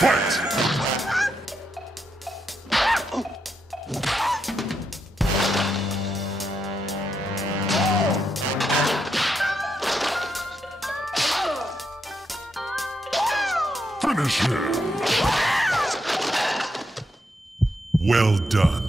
Fight! Well done.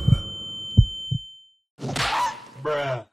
Bruh.